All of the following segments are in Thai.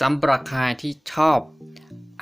สำหรับใครที่ชอบ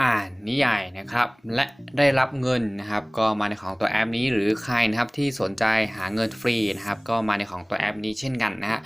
อ่านนิยายนะครับ และได้รับเงินนะครับ ก็มาในของตัวแอปนี้หรือใครนะครับที่สนใจหาเงินฟรีนะครับ ก็มาในของตัวแอปนี้เช่นกันนะฮะ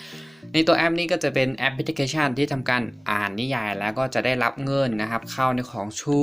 ในตัวแอปนี้ก็จะเป็นแอปพลิเคชันที่ทำการอ่านนิยายแล้วก็จะได้รับเงินนะครับ เข้าในของชู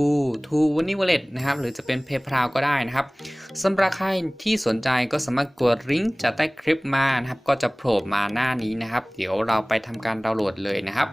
ทูวันนี้วอลเล็ตนะครับ หรือจะเป็นเพย์พาก็ได้นะครับสำหรับใครที่สนใจก็สามารถกดลิงก์จากใต้คลิปมานะครับ ก็จะโผล่มาหน้านี้นะครับ เดี๋ยวเราไปทำการดาวน์โหลดเลยนะครับ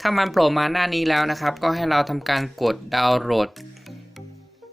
ถ้ามันโผล่มาหน้านี้แล้วนะครับ ก็ให้เราทำการกดดาวน์โหลด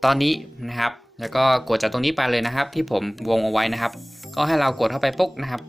ตอนนี้นะครับ แล้วก็กดจากตรงนี้ไปเลยนะครับ ที่ผมวงเอาไว้นะครับ ก็ให้เรากดเข้าไปปุ๊บนะครับ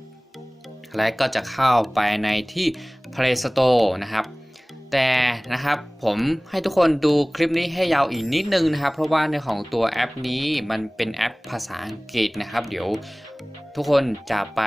และก็จะเข้าไปในที่ Play Store นะครับแต่นะครับผมให้ทุกคนดูคลิปนี้ให้ยาวอีกนิดนึงนะครับ เพราะว่าในของตัวแอปนี้มันเป็นแอปภาษาอังกฤษนะครับ เดี๋ยวทุกคนจะไป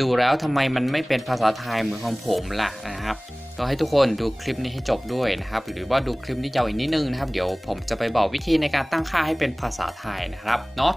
ดูแล้วทำไมมันไม่เป็นภาษาไทยเหมือนของผมล่ะนะครับ ก็ให้ทุกคนดูคลิปนี้ให้จบด้วยนะครับ หรือว่าดูคลิปนี้ยาวอีกนิดนึงนะครับ เดี๋ยวผมจะไปบอกวิธีในการตั้งค่าให้เป็นภาษาไทยนะครับเนาะ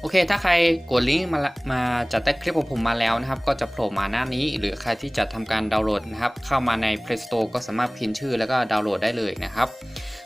โอเค ถ้าใครกดลิงก์มามาจากใต้คลิปของผมมาแล้วนะครับ ก็จะโผล่มาหน้านี้ หรือใครที่จะทำการดาวน์โหลดนะครับ เข้ามาใน Play Store ก็สามารถพิมพ์ชื่อแล้วก็ดาวน์โหลดได้เลยนะครับ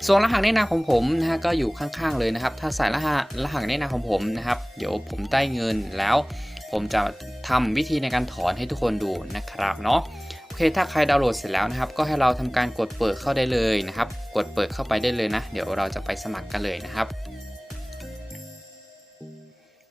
ส่วนรหัสแนะนำของผมนะฮะก็อยู่ข้างๆเลยนะครับ ถ้าใส่รหัสรหัสแนะนำของผมนะครับ เดี๋ยวผมได้เงินแล้ว ผมจะทำวิธีในการถอนให้ทุกคนดูนะครับเนาะ ถ้าใครดาวน์โหลดเสร็จแล้วนะครับ ก็ให้เราทำการกดเปิดเข้าได้เลยนะครับ กดเปิดเข้าไปได้เลยนะ เดี๋ยวเราจะไปสมัครกันเลยนะครับ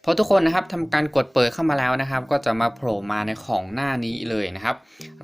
พอทุกคนนะครับทำการกดเปิดเข้ามาแล้วนะครับ ก็จะมาโผล่มาในของหน้านี้เลยนะครับ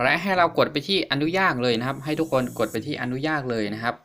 และให้เรากดไปที่อนุญาตเลยนะครับ ให้ทุกคนกดไปที่อนุญาตเลยนะครับ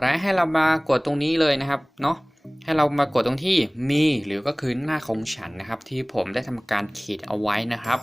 และให้เรามากดตรงนี้เลยนะครับเนาะให้เรามากดตรงที่มีหรือก็คือหน้าของฉันนะครับ ที่ผมได้ทำการขีดเอาไว้นะครับ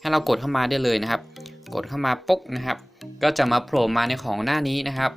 ให้เรากดเข้ามาได้เลยนะครับ กดเข้ามาปุ๊บนะครับ ก็จะมาโผล่มาในของหน้านี้นะครับ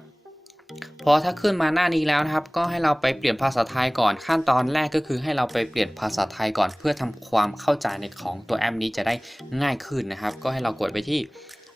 พอถ้าขึ้นมาหน้านี้แล้วนะครับ ก็ให้เราไปเปลี่ยนภาษาไทยก่อนขั้นตอนแรกก็คือให้เราไปเปลี่ยนภาษาไทยก่อน เพื่อทำความเข้าใจในของตัวแอปนี้จะได้ง่ายขึ้นนะครับ ก็ให้เรากดไปที่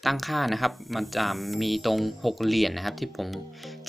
ตั้งค่านะครับ มันจะมีตรง6เหรียญนะครับ ที่ผม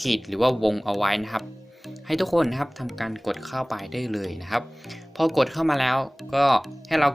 ขีดหรือว่าวงเอาไว้นะครับ ให้ทุกคนนะครับทำการกดเข้าไปได้เลยนะครับ พอกดเข้ามาแล้วก็ให้เรา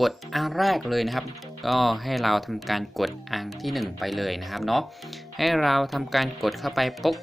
กดอันแรกเลยนะครับ ก็ให้เราทำการกดอันที่ 1 ไปเลยนะครับเนาะให้เราทำการกดเข้าไปปุ๊บ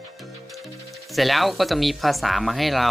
เสร็จแล้วก็จะมีภาษามาให้เรา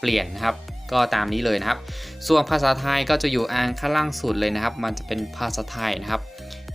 เปลี่ยนนะครับ ก็ตามนี้เลยนะครับ ส่วนภาษาไทยก็จะอยู่อันข้างล่างสุดเลยนะครับ มันจะเป็นภาษาไทยนะครับ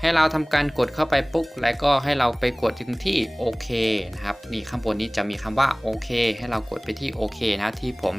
ให้เราทำการกดเข้าไปปุ๊บแล้วก็ให้เราไปกดถึงที่โอเคนะครับนี่ข้างบนนี้จะมีคำว่าโอเคให้เรากดไปที่โอเคนะที่ผม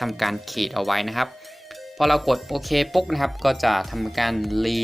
ทำการขีดเอาไว้นะครับพอเรากดโอเคปุ๊บนะครับ ก็จะทำการรี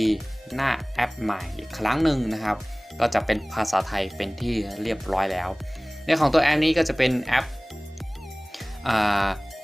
หน้าแอปใหม่อีกครั้งหนึ่งนะครับ ก็จะเป็นภาษาไทยเป็นที่เรียบร้อยแล้ว ในของตัวแอปนี้ก็จะเป็นแอป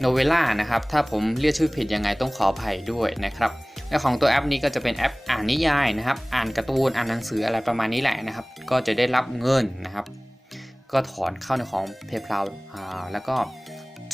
โนเวล่านะครับ ถ้าผมเรียกชื่อผิดยังไงต้องขออภัยด้วยนะครับในของตัวแอปนี้ก็จะเป็นแอปอ่านนิยายนะครับ อ่านการ์ตูน อ่านหนังสืออะไรประมาณนี้แหละนะครับ ก็จะได้รับเงินนะครับ ก็ถอนเข้าในของ PayPal อ่าแล้วก็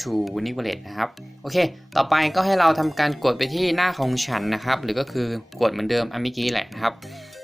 To w i n n i Wallet นะครับ โอเค ต่อไปก็ให้เราทำการกดไปที่หน้าของฉันนะครับ หรือก็คือกดเหมือนเดิมอันเมื่อกี้แหละนะครับ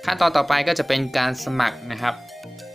ขั้นตอนต่อไปก็จะเป็นการสมัครนะครับ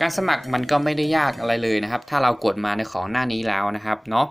การสมัครมันก็ไม่ได้ยากอะไรเลยนะครับ ถ้าเรากดมาในของหน้านี้แล้วนะครับเนาะ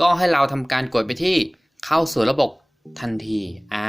ก็ให้เราทำการกดไปที่เข้าสู่ระบบทันที อ่า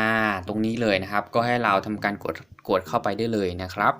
ตรงนี้เลยนะครับ ก็ให้เราทำการกดกดเข้าไปได้เลยนะครับ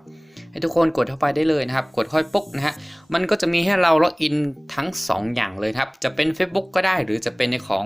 ให้ทุกคนกดเข้าไปได้เลยนะครับ กดค่อยปุ๊กนะฮะ มันก็จะมีให้เราล็อกอินทั้ง 2 อย่างเลยครับ จะเป็น Facebook ก็ได้หรือจะเป็นในของ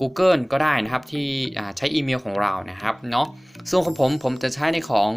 Google ก็ได้นะครับ ที่ใช้อีเมลของเรานะครับเนาะ ส่วนของผมผมจะใช้ในของ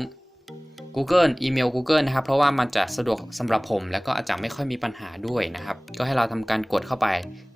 Google อีเมล Google นะครับ เพราะว่ามันจะสะดวกสำหรับผม แล้วก็อาจจะไม่ค่อยมีปัญหาด้วยนะครับ ก็ให้เราทำการกดเข้าไป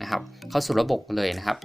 นะครับ เข้าสู่ระบบเลยนะครับ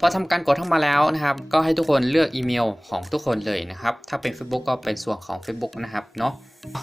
พอทำการกดเข้ามาแล้วนะครับ ก็ให้ทุกคนเลือกอีเมลของทุกคนเลยนะครับ ถ้าเป็น Facebook ก็เป็นส่วนของ Facebook นะครับเนาะ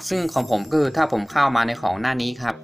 ซึ่งของผมก็คือถ้าผมเข้ามาในของหน้านี้ครับ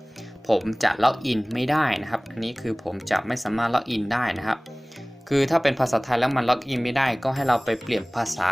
ผมจะล็อกอินไม่ได้นะครับ อันนี้คือผมจะไม่สามารถล็อกอินได้นะครับ คือถ้าเป็นภาษาไทยแล้วมันล็อกอินไม่ได้ ก็ให้เราไปเปลี่ยนภาษา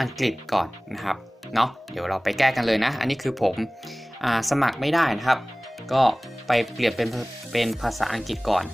อังกฤษก่อนนะครับเนาะเดี๋ยวเราไปแก้กันเลยนะ อันนี้คือผมสมัครไม่ได้นะครับ ก็ไปเปลี่ยนเป็นเป็นภาษาอังกฤษก่อน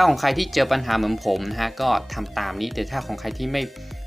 ถ้าของใครที่เจอปัญหาเหมือนผมนะฮะก็ทำตามนี้แต่ถ้าของใครที่ไม่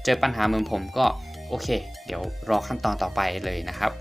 เจอปัญหาเหมือนผมก็โอเค เดี๋ยวรอขั้นตอนต่อไปเลยนะครับ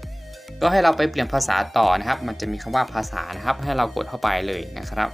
ก็ให้เราไปเปลี่ยนภาษาต่อนะครับ มันจะมีคำว่าภาษานะครับ ให้เรากดเข้าไปเลยนะครับ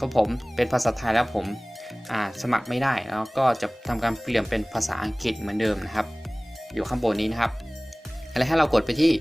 ก็ผมเป็นภาษาไทยแล้วผมสมัครไม่ได้แล้วก็จะทำการเปลี่ยนเป็นภาษาอังกฤษเหมือนเดิมนะครับ อยู่ข้างบนนี้นะครับแล้วให้เรากดไปที่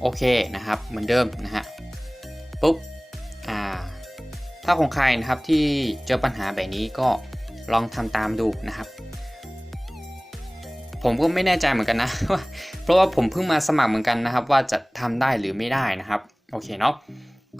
โอเคนะครับ เหมือนเดิมนะฮะปุ๊บ ถ้าของใครนะครับที่เจอปัญหาแบบนี้ก็ลองทำตามดูนะครับ ผมก็ไม่แน่ใจเหมือนกันนะ เพราะว่าผมเพิ่งมาสมัครเหมือนกันนะครับ ว่าจะทำได้หรือไม่ได้นะครับโอเคเนาะ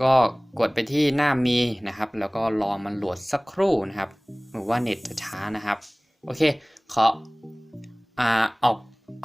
ก็กดไปที่หน้ามีนะครับ แล้วก็รอมันโหลดสักครู่นะครับหรือว่าเน็ตจะช้านะครับโอเคขออ่าออก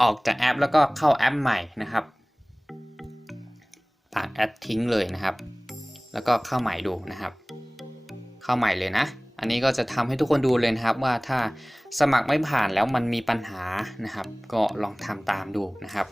ออกจากแอป แล้วก็เข้าแอปใหม่นะครับตัดแอปทิ้งเลยนะครับ แล้วก็เข้าใหม่ดูนะครับ เข้าใหม่เลยนะ อันนี้ก็จะทำให้ทุกคนดูเลยนะครับว่าถ้าสมัครไม่ผ่านแล้วมันมีปัญหานะครับ ก็ลองทำตามดูนะครับ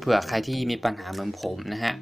เผื่อใครที่มีปัญหาเหมือนผมนะฮะ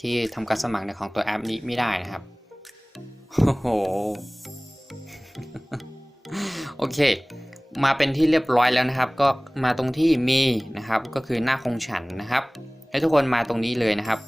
ที่ทำการสมัครในของตัวแอปนี้ไม่ได้นะครับโอ้โหโอเค มาเป็นที่เรียบร้อยแล้วนะครับ ก็มาตรงที่มีนะครับ ก็คือหน้าคงฉันนะครับ ให้ทุกคนมาตรงนี้เลยนะครับ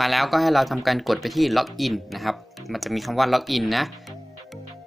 มาแล้วก็ให้เราทำการกดไปที่ล็อกอินนะครับ มันจะมีคำว่าล็อกอินนะ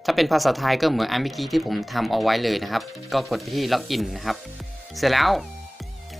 ถ้าเป็นภาษาไทยก็เหมือนอันเมื่อกี้ที่ผมทำเอาไว้เลยนะครับ ก็กดไปที่ล็อกอินนะครับ เสร็จแล้ว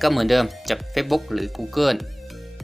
ก็เหมือนเดิมจะ Facebook หรือ Google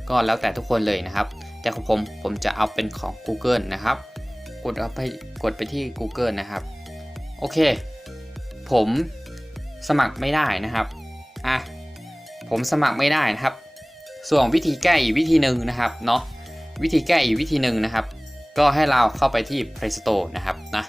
ก็แล้วแต่ทุกคนเลยนะครับ แต่ของผมผมจะเอาเป็นของ Google นะครับ กดเอาไปกดไปที่ Google นะครับ โอเค ผมสมัครไม่ได้นะครับอะผมสมัครไม่ได้นะครับ ส่วนวิธีแก้อีกวิธีหนึ่งนะครับเนาะวิธีแก้อีกวิธีหนึ่งนะครับ ก็ให้เราเข้าไปที่ Play Store นะครับนะ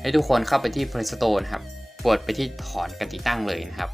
ให้ทุกคนเข้าไปที่ Play Store นะครับกดไปที่ถอนกติตั้งเลยนะครับ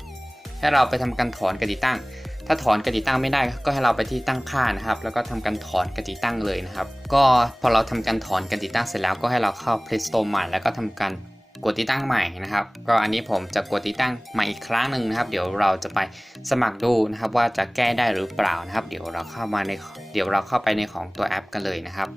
ให้เราไปทำการถอนกติตั้ง ถ้าถอนกติตั้งไม่ได้ก็ให้เราไปที่ตั้งค่านะครับ แล้วก็ทำการถอนกติตั้งเลยนะครับ ก็พอเราทำการถอนกติตั้งเสร็จแล้วก็ให้เราเข้า Play Store ใหม่แล้วก็ทำการกดติดตั้งใหม่นะครับ ก็อันนี้ผมจะกดติดตั้งใหม่อีกครั้งหนึ่งนะครับ เดี๋ยวเราจะไปสมัครดูนะครับ ว่าจะแก้ได้หรือเปล่านะครับ เดี๋ยวเราเข้ามาในเดี๋ยวเราเข้าไปในของตัวแอป กันเลยนะครับ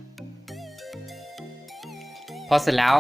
พอเสร็จแล้ว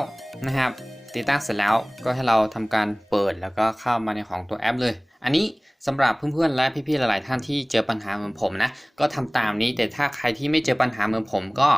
นะครับติดตั้งเสร็จแล้วก็ให้เราทำการเปิดแล้วก็เข้ามาในของตัวแอปเลย อันนี้สำหรับเพื่อนๆและพี่ๆหลายๆท่านที่เจอปัญหาเหมือนผมนะก็ทำตามนี้แต่ถ้าใครที่ไม่เจอปัญหาเหมือนผมก็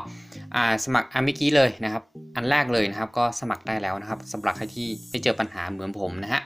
สมัครอันเมื่อกี้เลยนะครับ อันแรกเลยนะครับก็สมัครได้แล้วนะครับสำหรับใครที่ไม่เจอปัญหาเหมือนผมนะฮะ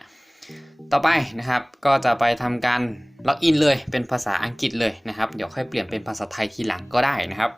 ต่อไปนะครับก็จะไปทำการล็อกอินเลยเป็นภาษาอังกฤษเลยนะครับ เดี๋ยวค่อยเปลี่ยนเป็นภาษาไทยทีหลังก็ได้นะครับ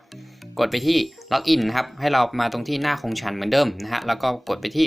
กดไปที่ล็อกอินนะครับ ให้เรามาตรงที่หน้าของฉันเหมือนเดิมนะฮะ แล้วก็กดไปที่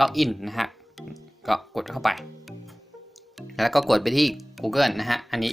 ล็อกอินนะฮะ ก็กดเข้าไป แล้วก็กดไปที่ Google นะฮะ อันนี้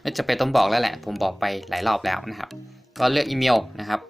ไม่จะไปต้องบอกแล้วแหละ ผมบอกไปหลายรอบแล้วนะครับ ก็เลือกอีเมลนะครับ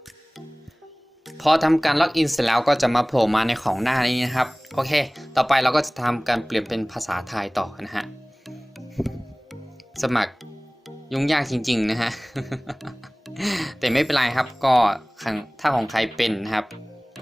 พอทำการล็อกอินเสร็จแล้วก็จะมาโผล่มาในของหน้านี้นะครับ โอเค ต่อไปเราก็จะทำการเปลี่ยนเป็นภาษาไทยต่อนะฮะ สมัครยุ่งยากจริง ๆ นะฮะ แต่ไม่เป็นไรครับก็ถ้าของใครเป็นนะครับ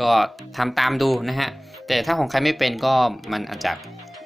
ก็ทำตามดูนะฮะแต่ถ้าของใครไม่เป็นก็มันอาจจะ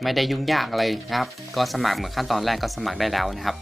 ไม่ได้ยุ่งยากอะไรนะครับ ก็สมัครเหมือนขั้นตอนแรกก็สมัครได้แล้วนะครับ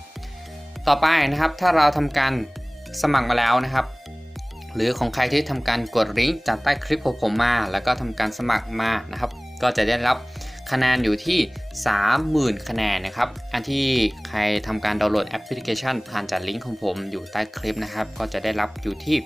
ต่อไปนะครับถ้าเราทำการสมัครมาแล้วนะครับ หรือของใครที่ทำการกดลิงก์จากใต้คลิปของผมมา แล้วก็ทำการสมัครมานะครับ ก็จะได้รับ คะแนนอยู่ที่ 30,000 คะแนนนะครับ อันที่ใครทำการดาวน์โหลดแอปพลิเคชัน ผ่านจากลิงก์ของผมอยู่ใต้คลิปนะครับ ก็จะได้รับอยู่ที่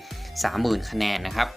30,000 คะแนนนะครับ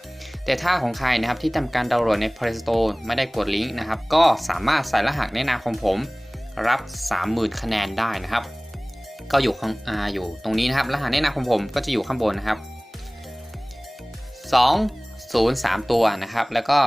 แต่ถ้าของใครนะครับที่ทำการดาวน์โหลดใน Play Store ไม่ได้กดลิงก์นะครับ ก็สามารถใส่รหัสในะนามของผมรับ 30,000 คะแนนได้นะครับ ก็อยู่ของอ่าอยู่ตรงนี้นะครับ รหัสในะนามของผมก็จะอยู่ข้างบนนะครับ 2 0 3 ตัวนะครับ แล้วก็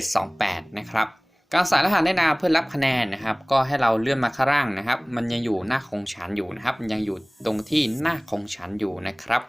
728 นะครับ การใส่รหัสแนะนำเพื่อรับคะแนนนะครับ ก็ให้เราเลื่อนมาข้างล่างนะครับ มันยังอยู่หน้าของฉันอยู่นะครับยังอยู่ตรงที่หน้าของฉันอยู่นะครับ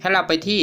ให้เราไปที่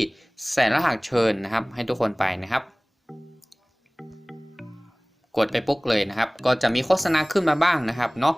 ใส่รหัสเชิญนะครับ ให้ทุกคนไปนะครับ กดไปปุ๊บเลยนะครับ ก็จะมีโฆษณาขึ้นมาบ้างนะครับเนาะ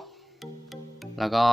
แล้วก็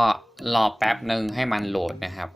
รอแป๊บหนึ่งให้มันโหลดนะครับ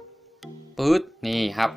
ปื๊ดนี่ครับ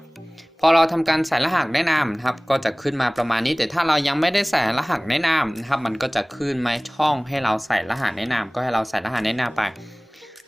พอเราทำการใส่รหัสแนะนำนะครับ ก็จะขึ้นมาประมาณนี้ แต่ถ้าเรายังไม่ได้ใส่รหัสแนะนำนะครับ มันก็จะขึ้นมาช่องให้เราใส่รหัสแนะนำก็ให้เราใส่รหัสแนะนำไป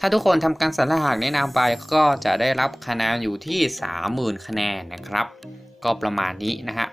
ถ้าทุกคนทำการใส่รหัสแนะนำไป ก็จะได้รับคะแนนอยู่ที่ 30,000 คะแนนนะครับ ก็ประมาณนี้นะฮะ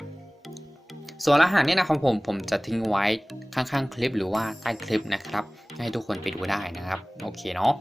ส่วนรหัสแนะนำของผมผมจะทิ้งไว้ข้างๆ คลิปหรือว่าใต้คลิปนะครับ ให้ทุกคนไปดูได้นะครับ โอเคเนาะ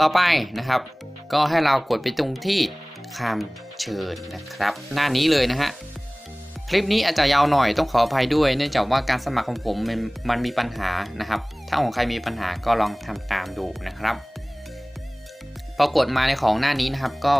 ต่อไปนะครับ ก็ให้เรากดไปตรงที่ คำเชิญนะครับ หน้านี้เลยนะฮะคลิปนี้อาจจะยาวหน่อยต้องขออภัยด้วย เนื่องจากว่าการสมัครของผมมันมันมีปัญหานะครับ ถ้าของใครมีปัญหาก็ลองทำตามดูนะครับพอกดมาในของหน้านี้นะครับก็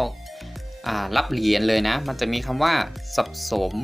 รับเหรียญเลยนะ มันจะมีคำว่าสับสม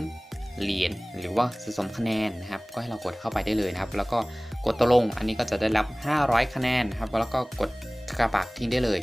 เหรียญหรือว่าสะสมคะแนนนะครับ ก็ให้เรากดเข้าไปได้เลยนะครับ แล้วก็กดตัวลงอันนี้ก็จะได้รับ 500 คะแนนนะครับแล้วก็กดกระปากทิ้งได้เลย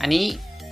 อันนี้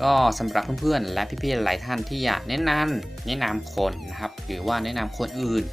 ก็สำหรับเพื่อนๆและพี่ๆหลายท่านที่อยากแนะนำแนะนำคนนะครับหรือว่าแนะนำคนอื่น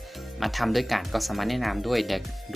มาทำด้วยกันก็สามารถแนะนำด้วย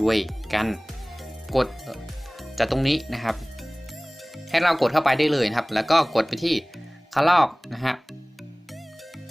ด้วยกันกดจากตรงนี้นะครับ ให้เรากดเข้าไปได้เลยนะครับ แล้วก็กดไปที่คัลลอกนะฮะ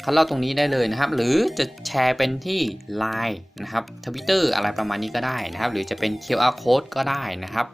คัลลอกตรงนี้ได้เลยนะครับ หรือจะแชร์เป็นที่ Line นะครับทวิตเตอร์อะไรประมาณนี้ก็ได้นะครับ หรือจะเป็น QR code ก็ได้นะครับ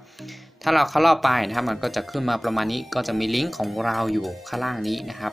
ถ้าเราเข้ารอบไปนะครับ มันก็จะขึ้นมาประมาณนี้ก็จะมีลิงก์ของเราอยู่ข้างล่างนี้นะครับ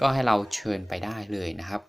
ก็ให้เราเชิญไปได้เลยนะครับ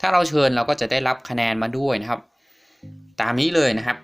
ถ้าเราเชิญเราก็จะได้รับคะแนนมาด้วยนะครับ ตามนี้เลยนะครับ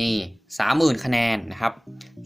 นี่สามหมื่นคะแนนนะครับ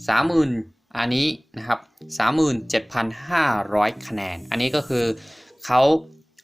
สามหมื่นอันนี้นะครับสามหมื่นเจ็ดพันห้าร้อยคะแนน อันนี้ก็คือเขา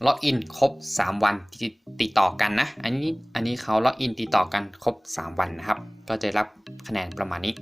ล็อกอินครบ 3 วันติดติดต่อกันนะ อันนี้อันนี้เขาล็อกอินติดต่อกันครบ 3 วันนะครับ ก็จะรับคะแนนประมาณนี้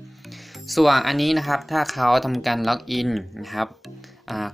ส่วนอันนี้นะครับถ้าเขาทำการล็อกอินนะครับ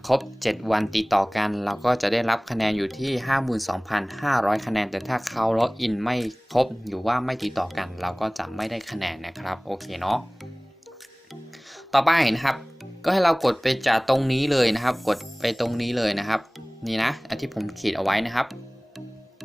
ครบ 7 วันติดต่อกัน เราก็จะได้รับคะแนนอยู่ที่ 52,500 คะแนน แต่ถ้าเขาล็อกอินไม่ครบหรือว่าไม่ติดต่อกัน เราก็จะไม่ได้คะแนนนะครับโอเคเนาะต่อไปนะครับ ก็ให้เรากดไปจากตรงนี้เลยนะครับ กดไปตรงนี้เลยนะครับ นี่นะอันที่ผมขีดเอาไว้นะครับ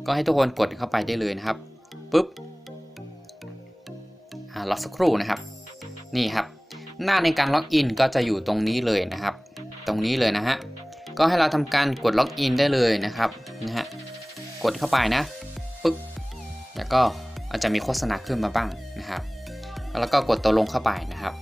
ก็ให้ทุกคนกดเข้าไปได้เลยนะครับปุ๊บรอสักครู่นะครับ นี่ครับ หน้าในการล็อกอินก็จะอยู่ตรงนี้เลยนะครับ ตรงนี้เลยนะฮะก็ให้เราทำการกดล็อกอินได้เลยนะครับนะฮะกดเข้าไปนะปึ๊บแล้วก็อาจจะมีโฆษณาขึ้นมาบ้างนะครับ แล้วก็กดตัวลงเข้าไปนะครับ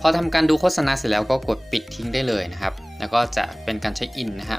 พอทำการดูโฆษณาเสร็จแล้วก็กดปิดทิ้งได้เลยนะครับ แล้วก็จะเป็นการเช็คอินนะฮะ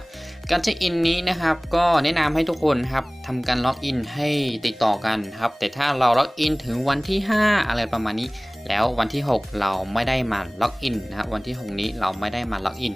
การเช็คอินนี้นะครับ ก็แนะนำให้ทุกคนครับทำการล็อกอินให้ติดต่อกันครับ แต่ถ้าเราล็อกอินถึงวันที่ 5 อะไรประมาณนี้ แล้ววันที่ 6 เราไม่ได้มาล็อกอินนะครับวันที่ 6 นี้เราไม่ได้มาล็อกอิน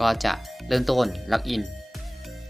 ก็จะเริ่มต้นล็อกอิน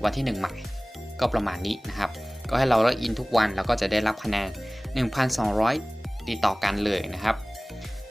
วันที่ 1 ใหม่ ก็ประมาณนี้นะครับ ก็ให้เราล็อกอินทุกวันแล้วก็จะได้รับคะแนน 1,200 ติดต่อกันเลยนะครับ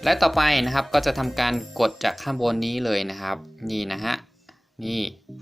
และต่อไปนะครับก็จะทำการกดจากข้างบนนี้เลยนะครับ นี่นะฮะนี่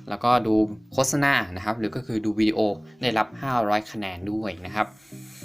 แล้วก็ดูโฆษณานะครับ หรือก็คือดูวิดีโอได้รับ 500 คะแนนด้วยนะครับ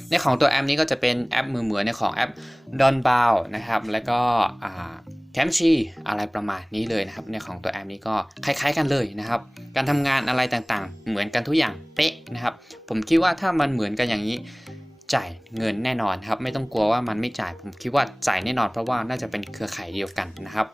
ในของตัวแอปนี้ก็จะเป็นแอปมือเหมือนในของแอป d o n b o w นะครับ แล้วก็แคมชีอะไรประมาณนี้เลยนะครับในของตัวแอปนี้ก็คล้ายๆกันเลยนะครับ การทำงานอะไรต่างๆ เหมือนกันทุกอย่างเป๊ะนะครับ ผมคิดว่าถ้ามันเหมือนกันอย่างนี้จ่ายเงินแน่นอนครับ ไม่ต้องกลัวว่ามันไม่จ่าย ผมคิดว่าจ่ายแน่นอนเพราะว่าน่าจะเป็นเครือข่ายเดียวกันนะครับ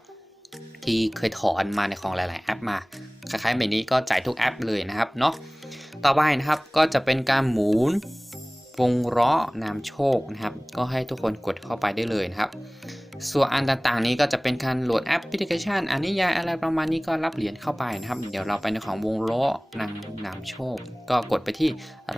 ที่เคยถอนมาในของหลาย ๆ แอปมา คล้ายๆแบบนี้ก็จ่ายทุกแอปเลยนะครับเนาะต่อไปนะครับก็จะเป็นการหมุน วงล้อนำโชคนะครับ ก็ให้ทุกคนกดเข้าไปได้เลยนะครับ ส่วนอันต่างๆ นี้ก็จะเป็นการโหลดแอปพลิเคชันอันนิยายอะไรประมาณนี้ก็รับเหรียญเข้าไปนะครับ เดี๋ยวเราไปในของวงล้อนำนำโชค ก็กดไปที่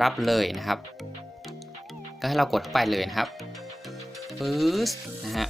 รับเลยนะครับ ก็ให้เรากดเข้าไปเลยนะครับปึ๊บนะฮะ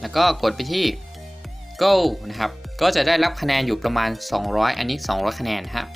แล้วก็กดไปที่ go นะครับ ก็จะได้รับคะแนนอยู่ประมาณ 200 อันนี้ 200 คะแนนฮะ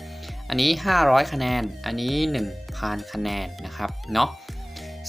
อันนี้ 500 คะแนน อันนี้ 1,000 คะแนนนะครับเนาะ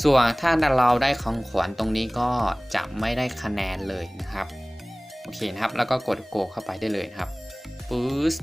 ส่วนถ้าเราได้ของขวัญตรงนี้ก็จะไม่ได้คะแนนเลยนะครับ โอเคนะครับ แล้วก็กด go เข้าไปได้เลยครับปึ๊บ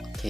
โอเค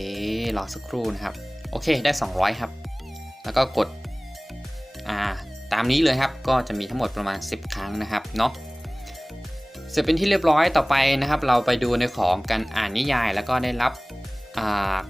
รอสักครู่นะครับ โอเค ได้ 200 ครับ แล้วก็กด อ่า ตามนี้เลยครับ ก็จะมีทั้งหมดประมาณ 10 ครั้งนะครับเนาะเสร็จเป็นที่เรียบร้อยต่อไปนะครับ เราไปดูในของการอ่านนิยาย แล้วก็ได้รับ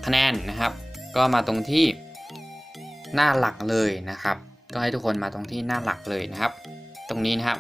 คะแนนนะครับ ก็มาตรงที่หน้าหลักเลยนะครับ ก็ให้ทุกคนมาตรงที่หน้าหลักเลยนะครับ ตรงนี้นะครับ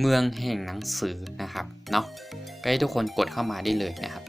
เมืองแห่งหนังสือนะครับเนาะก็ให้ทุกคนกดเข้ามาได้เลยนะครับ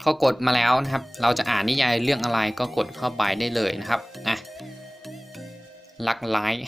เขากดมาแล้วนะครับ เราจะอ่านนิยายเรื่องอะไรก็กดเข้าไปได้เลยนะครับอะลักไลค์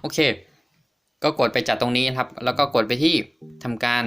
โอเค ก็กดไปจากตรงนี้นะครับ แล้วก็กดไปที่ทำการ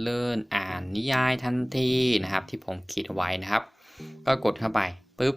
เลื่อนอ่านนิยายทันทีนะครับ ที่ผมขีดเอาไว้นะครับ ก็กดเข้าไปปุ๊บ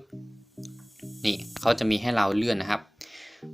นี่เขาจะมีให้เราเลื่อนนะครับ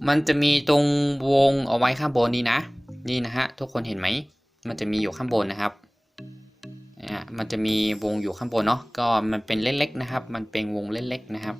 มันจะมีตรงวงเอาไว้ข้างบนนี้นะ นี่นะฮะทุกคนเห็นไหมมันจะมีอยู่ข้างบนนะครับอ่ามันจะมีวงอยู่ข้างบนเนาะก็มันเป็นเล็กๆนะครับ มันเป็นวงเล็กๆนะครับ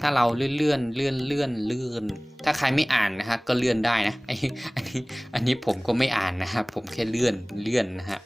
ถ้าเราเลื่อนเลื่อนเลื่อนเลื่อนเลื่อนถ้าใครไม่อ่านนะฮะก็เลื่อนได้นะไออันนี้อันนี้ผมก็ไม่อ่านนะครับ ผมแค่เลื่อนเลื่อนนะฮะ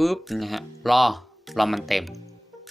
ปุ๊บนะฮะรอรอมันเต็ม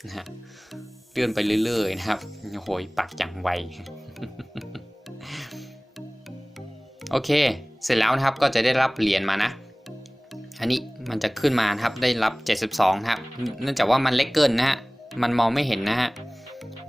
นะฮะเลื่อนไปเรื่อยๆนะครับโอ้โหปักอย่างไวโอเค เสร็จแล้วนะครับก็จะได้รับเหรียญมานะอันนี้มันจะขึ้นมานครับได้รับ 72นะครับเนื่องจากว่ามันเล็กเกินนะฮะมันมองไม่เห็นนะฮะ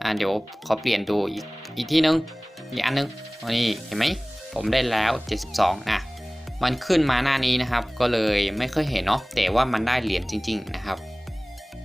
อ่าเดี๋ยวขอเปลี่ยนดูอีกอีกที่นึงอีกอันนึงนนี้เห็นไหมผมได้แล้ว 72นะ มันขึ้นมาหน้านี้นะครับ ก็เลยไม่เคยเห็นเนาะแต่ว่ามันได้เหรียญจริง ๆ นะครับ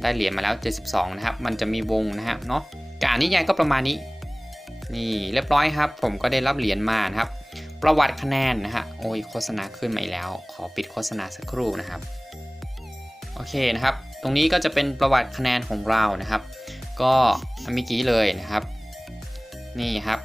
ได้เหรียญมาแล้ว 72 นะครับ มันจะมีวงนะฮะเนาะการนิยายก็ประมาณนี้ นี่เรียบร้อยครับ ผมก็ได้รับเหรียญมานะครับ ประวัติคะแนนนะฮะโอ้ยโฆษณาขึ้นมาอีกแล้ว ขอปิดโฆษณาสักครู่นะครับโอเคนะครับ ตรงนี้ก็จะเป็นประวัติคะแนนของเรานะครับ ก็เมื่อกี้เลยนะครับ นี่ครับ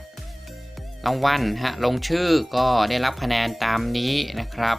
รางวัลฮะลงชื่อก็ได้รับคะแนนตามนี้นะครับ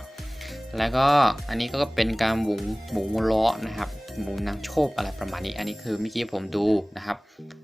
แล้วก็อันนี้ก็เป็นการหมุนหมุนล้อนะครับหมุนนางโชคอะไรประมาณนี้ อันนี้คือเมื่อกี้ผมดูนะครับ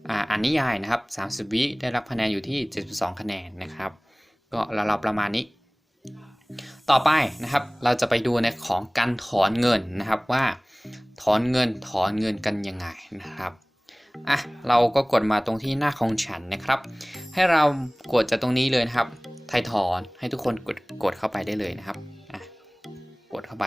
อ่าอ่านนิยายนะครับ 30 วิได้รับคะแนนอยู่ที่ 72 คะแนนนะครับ ก็เราประมาณนี้ ต่อไปนะครับเราจะไปดูในของการถอนเงินนะครับว่า ถอนเงินถอนเงินกันยังไงนะครับ อะเราก็กดมาตรงที่หน้าของฉันนะครับ ให้เรากดจากตรงนี้เลยนะครับ ไทยถอนให้ทุกคนกดกดเข้าไปได้เลยนะครับอะกดเข้าไป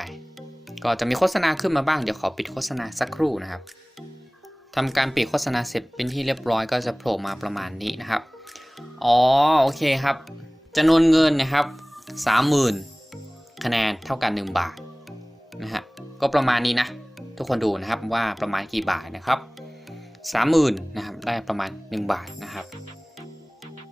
ก็จะมีโฆษณาขึ้นมาบ้าง เดี๋ยวขอปิดโฆษณาสักครู่นะครับทำการปิดโฆษณาเสร็จเป็นที่เรียบร้อยก็จะโผล่มาประมาณนี้นะครับอ๋อโอเคครับจำนวนเงินนะครับ 30,000 คะแนนเท่ากัน 1 บาทนะฮะก็ประมาณนี้นะ ทุกคนดูนะครับว่าประมาณกี่บาทนะครับ 30,000นะครับได้ประมาณ 1 บาทนะครับ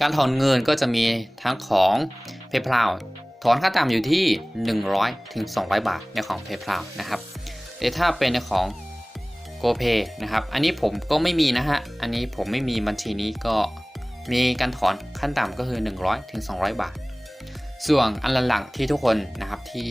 การถอนเงินก็จะมีทั้งของ PayPal ถอนค่าต่ำอยู่ที่ 100ถึง200 บาทในของ PayPal นะครับแต่ถ้าเป็นในของ GoPay นะครับ อันนี้ผมก็ไม่มีนะฮะ อันนี้ผมไม่มีบัญชีนี้ก็มีการถอนขั้นต่ำก็คือ 100ถึง200 บาท ส่วนอันหลังที่ทุกคนนะครับที่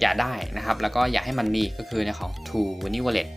อยากได้นะครับ แล้วก็อยากให้มันมีก็คือในของ t o w n y Wallet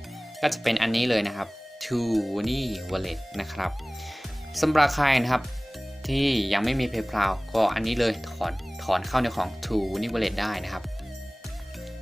ก็จะเป็นอันนี้เลยนะครับ t o w n y Wallet นะครับสำหรับใครนะครับที่ยังไม่มี PayPal ก็อันนี้เลยถอนถอนเข้าในของ t o w n y Wallet ได้นะครับ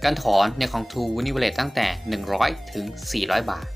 การถอนในของ t o w n y Wallet ตั้งแต่ 100 ถึง 400 บาท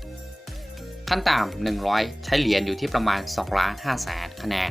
ขั้นต่ำ100 ใช้เหรียญอยู่ที่ประมาณ2ล้าน5แสนคะแนน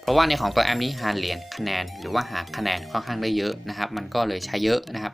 เพราะว่าในของตัวแอปนี้หาเหรียญคะแนนหรือว่าหาคะแนนค่อนข้างได้เยอะนะครับ มันก็เลยใช้เยอะนะครับ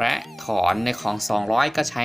และถอนในของ 200 ก็ใช้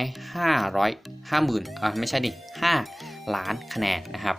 500 50,000อ่าไม่ใช่ดิ 5 ล้านคะแนนนะครับ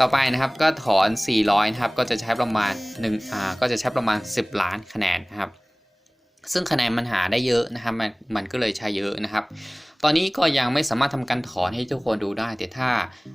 ต่อไปนะครับก็ถอน 400นะครับก็จะใช้ประมาณ1อ่าก็จะใช้ประมาณ 10 ล้านคะแนนนะครับ ซึ่งคะแนนมันหาได้เยอะนะครับมันมันก็เลยใช้เยอะนะครับ ตอนนี้ก็ยังไม่สามารถทำการถอนให้ทุกคนดูได้ แต่ถ้า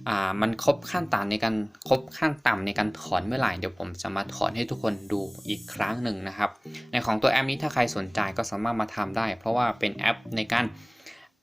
อ่ามันครบขั้นต่ำในการครบขั้นต่ำในการถอนเมื่อไหร่เดี๋ยวผมจะมาถอนให้ทุกคนดูอีกครั้งหนึ่งนะครับ ในของตัวแอปนี้ถ้าใครสนใจก็สามารถมาทำได้ เพราะว่าเป็นแอปในการ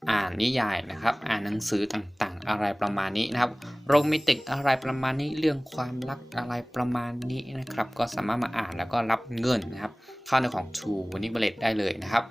อ่านนิยายนะครับ อ่านหนังสือต่างๆ อะไรประมาณนี้นะครับ โรแมนติกอะไรประมาณนี้ เรื่องความรักอะไรประมาณนี้นะครับ ก็สามารถมาอ่านแล้วก็รับเงินนะครับ เข้าในของ True วันนี้เบลดได้เลยนะครับ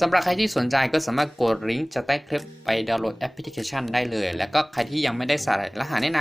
สำหรับใครที่สนใจก็สามารถกดลิงก์จะใต้คลิปไปดาวน์โหลดแอปพลิเคชันได้เลย แล้วก็ใครที่ยังไม่ได้ใส่รหัสแนะน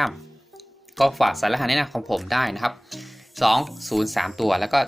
ำก็ฝากใส่รหัสแนะนำของผมได้นะครับ 2 0 3 ตัวแล้วก็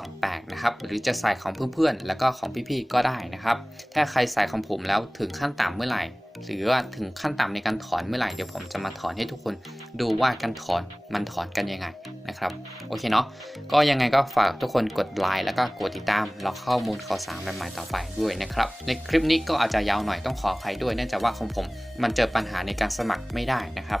728 นะครับ หรือจะใส่ของเพื่อนๆ แล้วก็ของพี่ๆ ก็ได้นะครับ ถ้าใครใส่ของผมแล้วถึงขั้นต่ำเมื่อไหร่ หรือว่าถึงขั้นต่ำในการถอนเมื่อไหร่ เดี๋ยวผมจะมาถอนให้ทุกคนดูว่าการถอนมันถอนกันยังไงนะครับ โอเคเนาะ ก็ยังไงก็ฝากทุกคนกดไลค์แล้วก็กดติดตามเราข้อมูลข่าวสารใหม่ๆต่อไปด้วยนะครับ ในคลิปนี้ก็อาจจะยาวหน่อยต้องขออภัยด้วยเนื่องจากว่าของผมมันเจอปัญหาในการสมัครไม่ได้นะครับ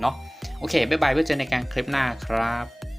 เนาะ โอเคบ๊ายบายไว้เจอในการคลิปหน้าครับ